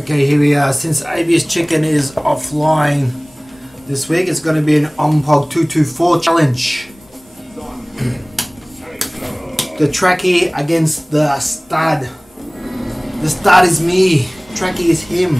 Okay, here we are. Since ABS Chicken is offline this week, it's going to be an Ompong 224 challenge. the Tracky against the stud. The stud is me. Tracky is him.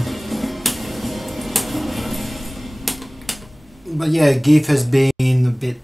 But yeah, Gief has been a bit,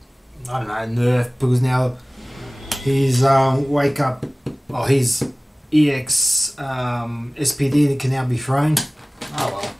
I don't know, nerfed because now his um, wake up, oh, his EX um, SPD can now be thrown. Oh well,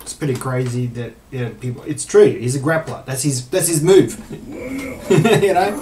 it's pretty crazy that yeah, people. It's true. He's a grappler. That's his. That's his move. you know.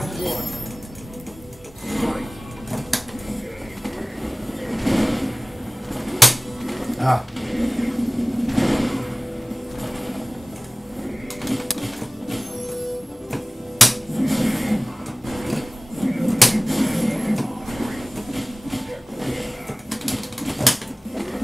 Ah.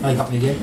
Oh, got again.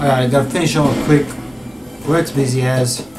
Alright, I gotta finish off quick. Work's busy as.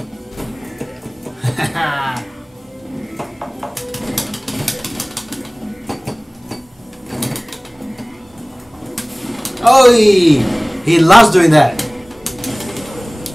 he, he loves doing that.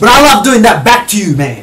But I love doing that back to you, man.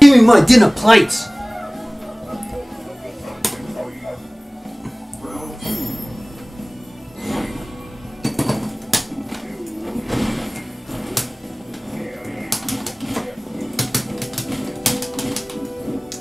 Give me my dinner plates.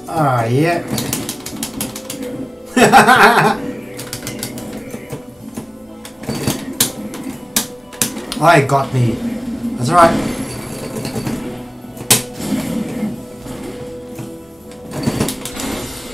Ah, yeah. it got me. That's alright.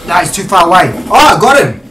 Nah, he's too far away. Oh, I got him!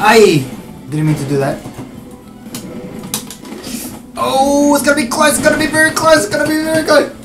I didn't mean to do that. Oh, it's gonna be close. It's gonna be very close. It's gonna be very good.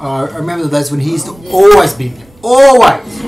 Uh, I remember the days when he used to always beat me. Always!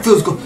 It feels good.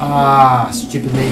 Ah, stupid me.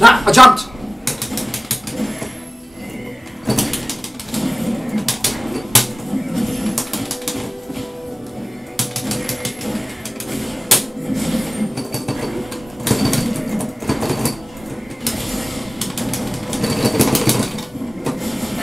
Nah, I jumped.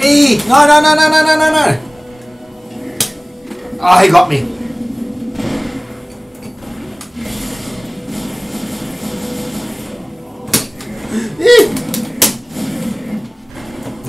Hey! No, no, no, no, no, no, no, no! Oh, he got me.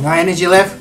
No energy left.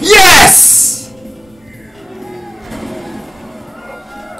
Yes!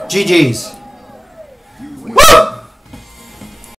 GG's.